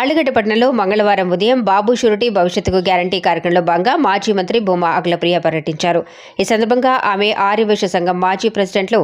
ఆళ్ళగడ్డపట్నంలో మంగళవారం ఉదయం బాబు షూరిటీ భవిష్యత్తుకు గ్యారంటీ కార్యక్రమంలో భాగంగా మాజీ మంత్రి భూమా అఖిలప్రియ పర్యటించారు. ఈ సందర్భంగా ఆమె ఆర్యవేశ సంఘం మాజీ ప్రెసిడెంట్లు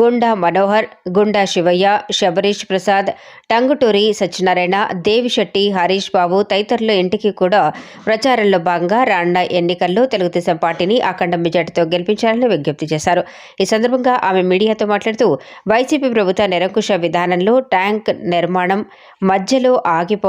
గుండా మనోహర్ గుండా శివయ్య శబరీష్ ప్రసాద్ టంగుటూరి సత్యనారాయణ దేవిశెట్టి హరీష్ బాబు తదితరుల ఇంటికి కూడా ప్రచారంలో భాగంగా రానున్న ఎన్నికల్లో తెలుగుదేశం పార్టీని అఖండ మెజార్టీతో గెలిపించాలని విజ్ఞప్తి చేశారు. ఈ సందర్భంగా ఆమె మీడియాతో మాట్లాడుతూ వైసీపీ ప్రభుత్వ నిరంకుశ విధానంలో ట్యాంక్ నిర్మాణం మధ్యలో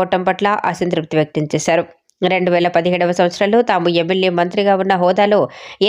ఆగిపోవటం పట్ల అసంతృప్తి వ్యక్తం చేశారు. రెండు వేల పదిహేడవ సంవత్సరంలో తాము ఎమ్మెల్యే మంత్రిగా ఉన్న హోదాలో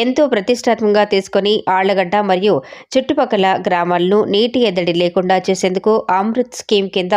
ఎంతో ప్రతిష్టాత్మకంగా తీసుకొని ఆళ్ళగడ్డ మరియు చుట్టుపక్కల గ్రామాలను నీటి ఎద్దడి లేకుండా చేసేందుకు అమృత్ స్కీమ్ కింద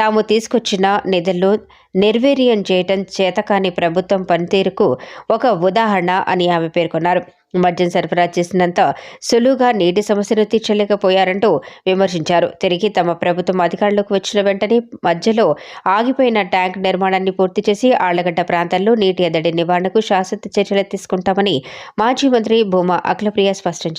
తాము తీసుకొచ్చిన నిధుల్లో నిర్వీర్యం చేయటం చేతకాని ప్రభుత్వం పనితీరుకు ఒక ఉదాహరణ అని ఆమె పేర్కొన్నారు. మద్యం సరఫరా చేసినంత సులువుగా నీటి సమస్యను తీర్చలేకపోయారంటూ విమర్శించారు. తిరిగి తమ ప్రభుత్వం అధికారంలోకి వచ్చిన వెంటనే మధ్యలో ఆగిపోయిన ట్యాంక్ నిర్మాణాన్ని పూర్తి చేసి ఆళ్ళగడ్డ ప్రాంతాల్లో నీటి ఎద్దడి నివారణకు శాశ్వత చర్యలు తీసుకుంటామని మాజీ మంత్రి భూమా అఖిలప్రియ స్పష్టం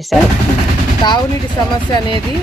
చేశారు. తాగునీటి సమస్య అనేది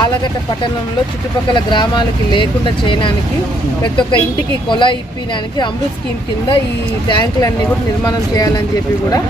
ఆలగట్ట పట్టణంలో చుట్టుపక్కల గ్రామాలకి లేకుండా చేయడానికి ప్రతి ఒక్క ఇంటికి కొల ఇప్పించడానికి అమృత్ స్కీమ్ కింద ఈ ట్యాంకులన్నీ కూడా నిర్మాణం చేయాలని చెప్పి కూడా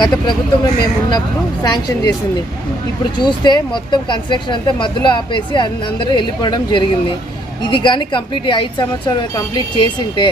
గత ప్రభుత్వంలో మేము ఉన్నప్పుడు శాంక్షన్ చేసింది. ఇప్పుడు చూస్తే మొత్తం కన్స్ట్రక్షన్ అంతా మధ్యలో ఆపేసి అందరూ వెళ్ళిపోవడం జరిగింది. ఇది కానీ కంప్లీట్ ఐదు సంవత్సరాలు కంప్లీట్ చేసింటే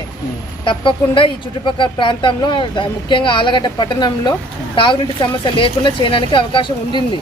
తప్పకుండా ఈ చుట్టుపక్కల ప్రాంతంలో ముఖ్యంగా ఆలగడ్డ పట్టణంలో తాగునీటి సమస్య లేకుండా చేయడానికి అవకాశం ఉండింది.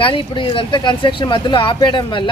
కానీ ఇప్పుడు ఇదంతా కన్స్ట్రక్షన్ మధ్యలో ఆపేయడం వల్ల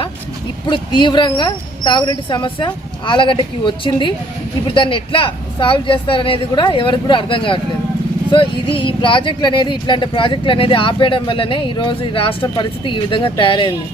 ఇప్పుడు తీవ్రంగా తాగునీటి సమస్య ఆలగడ్డకి వచ్చింది. ఇప్పుడు దాన్ని ఎట్లా సాల్వ్ చేస్తారనేది కూడా ఎవరికి కూడా అర్థం కావట్లేదు. సో ఇది ఈ ప్రాజెక్టులు అనేది ఇట్లాంటి ప్రాజెక్టులు అనేది ఆపేయడం వల్లనే ఈరోజు ఈ రాష్ట్రం పరిస్థితి ఈ విధంగా తయారైంది.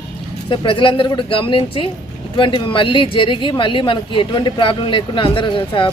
సో ప్రజలందరూ కూడా గమనించి ఇటువంటివి మళ్ళీ జరిగి మళ్ళీ మనకి ఎటువంటి ప్రాబ్లం లేకుండా అందరూ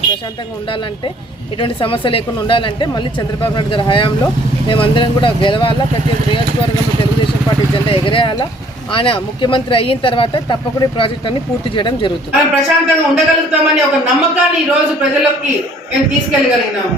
ప్రశాంతంగా ఉండాలంటే ఎటువంటి సమస్య లేకుండా ఉండాలంటే మళ్ళీ చంద్రబాబు నాయుడు గారి హయాంలో మేమందరం కూడా గెలవాలా. ప్రతి ఒక్క నియోజకవర్గంలో తెలుగుదేశం పార్టీ జెండా ఎగరేయాలా. ఆయన ముఖ్యమంత్రి అయిన తర్వాత తప్పకుండా ఈ ప్రాజెక్ట్ అన్ని పూర్తి చేయడం జరుగుతుంది. మనం ప్రశాంతంగా ఉండగలుగుతామని ఒక నమ్మకాన్ని ఈ రోజు ప్రజలకి మేము తీసుకెళ్ళగలిగినాము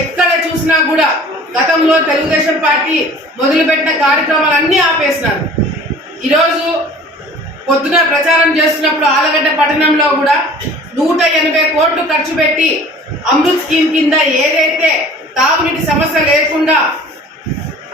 ఎక్కడ చూసినా కూడా గతంలో తెలుగుదేశం పార్టీ మొదలుపెట్టిన కార్యక్రమాలన్నీ ఆపేసినారు. ఈరోజు పొద్దున ప్రచారం చేస్తున్నప్పుడు ఆలగడ్డ పట్టణంలో కూడా నూట ఎనభై కోట్లు ఖర్చు పెట్టి అమృత్ స్కీమ్ కింద ఏదైతే తాగునీటి సమస్య లేకుండా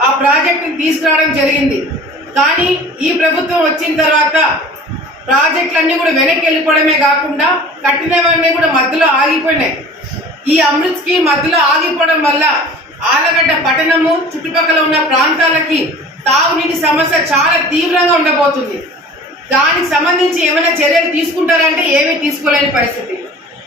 ఆ ప్రాజెక్టుని తీసుకురావడం జరిగింది. కానీ ఈ ప్రభుత్వం వచ్చిన తర్వాత ప్రాజెక్టులన్నీ కూడా వెనక్కి వెళ్ళిపోవడమే కాకుండా కట్టినవన్నీ కూడా మధ్యలో ఆగిపోయినాయి. ఈ అమృత్ స్కీమ్ మధ్యలో ఆగిపోవడం వల్ల ఆలగడ్డ పట్టణము చుట్టుపక్కల ఉన్న ప్రాంతాలకి తాగునీటి సమస్య చాలా తీవ్రంగా ఉండబోతుంది. దానికి సంబంధించి ఏమైనా చర్యలు తీసుకుంటారంటే ఏమీ తీసుకోలేని పరిస్థితి.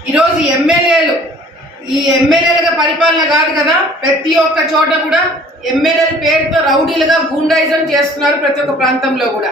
ఈరోజు ఎమ్మెల్యేలు ఈ ఎమ్మెల్యేలుగా పరిపాలన కాదు కదా ప్రతి ఒక్క చోట కూడా ఎమ్మెల్యేల పేరుతో రౌడీలుగా గూండాయిజం చేస్తున్నారు ప్రతి ఒక్క ప్రాంతంలో కూడా.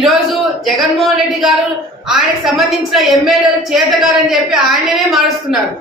ఈరోజు జగన్మోహన్ రెడ్డి గారు ఆయనకు సంబంధించిన ఎమ్మెల్యేలు చేతగారని చెప్పి ఆయననే మారుస్తున్నారు.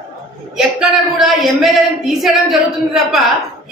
ఎక్కడ కూడా ఎమ్మెల్యేలను తీసేయడం జరుగుతుంది తప్ప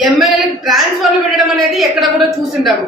ఎమ్మెల్యేలకు ట్రాన్స్ఫర్లు పెట్టడం అనేది ఎక్కడ కూడా చూసిండము.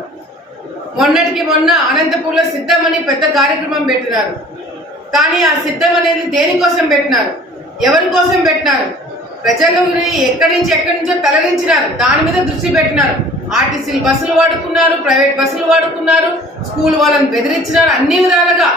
మొన్నటికి మొన్న అనంతపూర్లో సిద్ధం అని పెద్ద కార్యక్రమం పెట్టినారు. కానీ ఆ సిద్ధం అనేది దేనికోసం పెట్టినారు? ఎవరి కోసం పెట్టినారు? ప్రజలని ఎక్కడి నుంచి ఎక్కడి నుంచో తలరించినారు దాని మీద దృష్టి పెట్టినారు. ఆర్టీసీలు బస్సులు వాడుకున్నారు ప్రైవేట్ బస్సులు వాడుకున్నారు స్కూల్ వాళ్ళని బెదిరించినారు అన్ని విధాలుగా.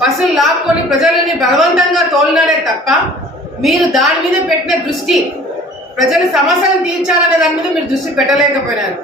బస్సులు లాక్కొని ప్రజలని బలవంతంగా తోలినారే తప్ప మీరు దాని మీద పెట్టిన దృష్టి ప్రజల సమస్యలను తీర్చాలనే దాని మీద మీరు దృష్టి పెట్టలేకపోయినారు.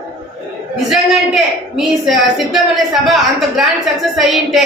నిజంగా అంటే మీ స- సిద్ధం అనే సభ అంత గ్రాండ్ సక్సెస్ అయ్యింటే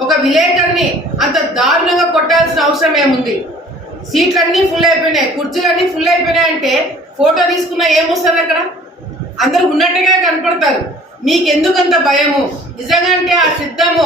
ఒక విలేకరిని అంత దారుణంగా కొట్టాల్సిన అవసరం ఏముంది? సీట్లన్నీ ఫుల్ అయిపోయినాయి కుర్చీలన్నీ ఫుల్ అయిపోయినాయి అంటే ఫోటో తీసుకున్నా ఏమొస్తుంది అక్కడ? అందరూ ఉన్నట్టుగా కనపడతారు. మీకు ఎందుకంత భయము? నిజంగా అంటే ఆ సిద్ధము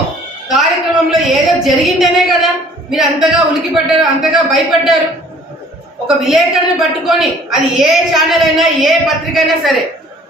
కార్యక్రమంలో ఏదో జరిగిందనే కదా. మీరు అంతగా ఉలికిపడ్డారు అంతగా భయపడ్డారు. ఒక విలేకరుని పట్టుకొని అది ఏ ఛానల్ అయినా ఏ పత్రిక అయినా సరే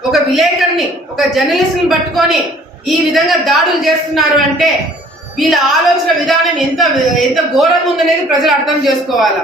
ఒక విలేకరిని ఒక జర్నలిస్ట్ని పట్టుకొని ఈ విధంగా దాడులు చేస్తున్నారు అంటే వీళ్ళ ఆలోచన విధానం ఎంత ఎంత ఘోరంగా ఉందనేది ప్రజలు అర్థం చేసుకోవాలి?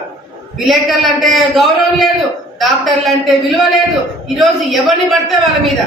విలేకరులు అంటే గౌరవం లేదు డాక్టర్లు అంటే విలువ లేదు. ఈరోజు ఎవరిని పడితే వాళ్ళ మీద?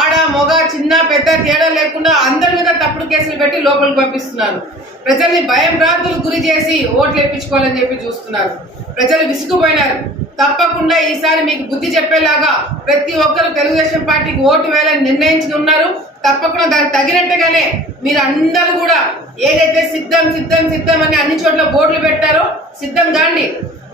ఆడ మొగ చిన్న పెద్ద తేడా లేకుండా అందరి మీద తప్పుడు కేసులు పెట్టి లోపలికి పంపిస్తున్నారు. ప్రజల్ని భయం భ్రాంతులకు గురి చేసి ఓట్లు ఎప్పించుకోవాలని చెప్పి చూస్తున్నారు. ప్రజలు విసుగుపోయినారు. తప్పకుండా ఈసారి మీకు బుద్ధి చెప్పేలాగా ప్రతి ఒక్కరు తెలుగుదేశం పార్టీకి ఓటు వేయాలని నిర్ణయించి ఉన్నారు. తప్పకుండా దానికి తగినట్టుగానే మీరు అందరూ కూడా ఏదైతే సిద్ధం సిద్ధం సిద్ధం అని అన్ని చోట్ల బోర్డులు పెట్టారో సిద్ధం కాండి.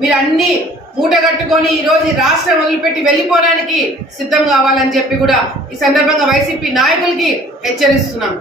మీరు అన్ని మూట కట్టుకొని ఈ రోజు రాష్ట్రం వదిలిపెట్టి వెళ్ళిపోవడానికి సిద్ధం కావాలని చెప్పి కూడా ఈ సందర్భంగా వైసీపీ నాయకులకి హెచ్చరిస్తున్నాం.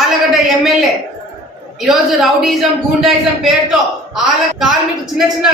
ఆలగడ్డ ఎమ్మెల్యే ఈరోజు రౌడీజం గూండాయిజం పేరుతో వాళ్ళ కార్మికు చిన్న చిన్న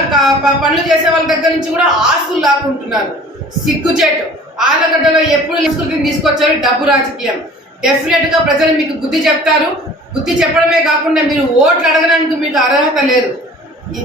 ప- పనులు చేసే వాళ్ళ దగ్గర నుంచి కూడా ఆస్తులు లాక్కుంటున్నారు. సిగ్గుచేటు. ఆనగడ్డలో ఎప్పుడు నిష్కృతిని తీసుకొచ్చారు? డబ్బు రాజకీయం. డెఫినెట్గా ప్రజలు మీకు బుద్ధి చెప్తారు. బుద్ధి చెప్పడమే కాకుండా మీరు ఓట్లు అడగడానికి మీకు అర్హత లేదు.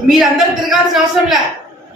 మీరందరూ తిరగాల్సిన అవసరం లే.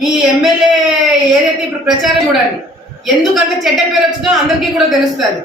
మీ ఎమ్మెల్యే ఏదైతే ఇప్పుడు ప్రచారం చూడండి. ఎందుకంత చెడ్డ పేరు వచ్చిందో అందరికీ కూడా తెలుస్తుంది.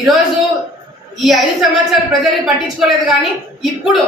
ఈరోజు ఈ ఐదు సంవత్సరాలు ప్రజల్ని పట్టించుకోలేదు కానీ ఇప్పుడు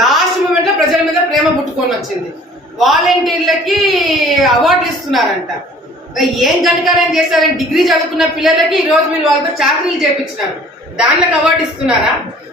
లాస్ట్ మూమెంట్లో ప్రజల మీద ప్రేమ పుట్టుకొని వచ్చింది. వాలంటీర్లకి అవార్డులు ఇస్తున్నారంట. ఏం కనికారం చేశారని డిగ్రీ చదువుకున్న పిల్లలకి ఈ రోజు మీరు వాళ్ళతో చాకరీలు చేపించినారు. దాంట్లోకి అవార్డు ఇస్తున్నారా?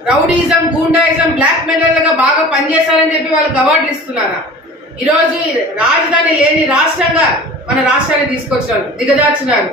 రౌడీజం గూండాయిజం బ్లాక్ మెయిలర్లుగా బాగా పనిచేశారని చెప్పి వాళ్ళకి అవార్డులు ఇస్తున్నారా? ఈరోజు రాజధాని లేని రాష్ట్రంగా మన రాష్ట్రాన్ని తీసుకొచ్చినారు దిగదార్చినారు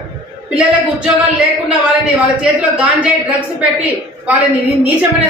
పిల్లలకు ఉద్యోగాలు లేకుండా వాళ్ళని వాళ్ళ చేతిలో గాంజాయి డ్రగ్స్ పెట్టి వాళ్ళని నీచమైన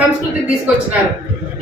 సంస్కృతికి తీసుకొచ్చినారు.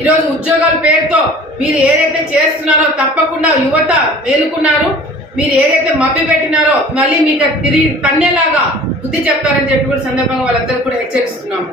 ఈరోజు ఉద్యోగాల పేరుతో మీరు ఏదైతే చేస్తున్నారో తప్పకుండా యువత మేలుకున్నారు. మీరు ఏదైతే మబ్బి పెట్టినారో మళ్ళీ మీకు తిరిగి తన్నేలాగా బుద్ధి చెప్తారని చెప్పి కూడా సందర్భంగా వాళ్ళందరూ కూడా హెచ్చరిస్తున్నాము